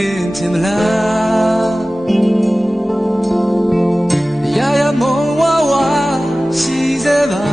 မေ့ခြင်းမလားရာရာမုံဝဝရှိစေပါ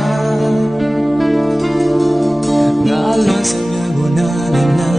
ငါလွန်စမြကိုနာနေနာ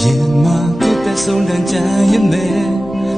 ရင်မကိုတဆုံးတန်ချမ်းရင်မဲ့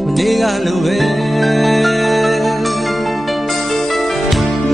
မနေ့ကလိုပဲ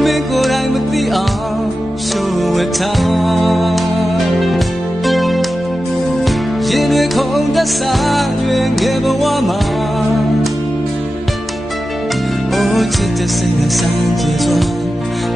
မင်းကိုယ်တိုင်မသိအောင်ရှုံးဝထား ချစ်တဲ့စိတ်ကဆိုင်ကြစွာ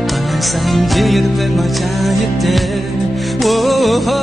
ပါဆိုင်ကြရဲ့ဘက်မှာချာရတဲ့ Oh, oh, oh.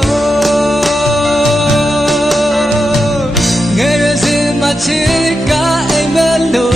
Ngere sin ma chika emelo.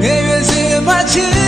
Ngere sin ma chika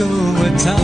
ဆိုဝတာ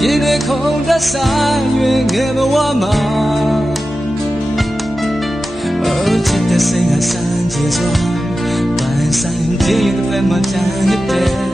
ရင်းနဲ့ခုန်တဆာ၍ငယ်ဘဝမှာအိုးချစ်တဲ့စိတ်ကစမ်းကြည့်စွာပန်းဆိုင်တဲ့ဖဲမှချမ်းတဲ့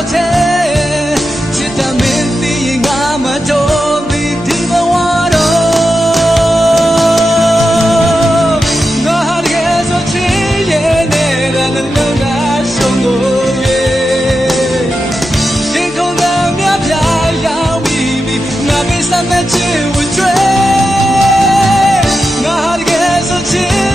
곁에